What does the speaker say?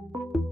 you